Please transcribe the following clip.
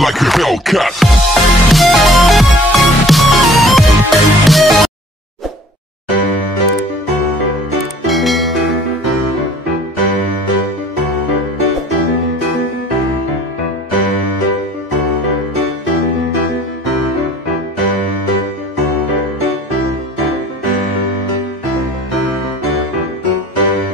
like a Hellcat.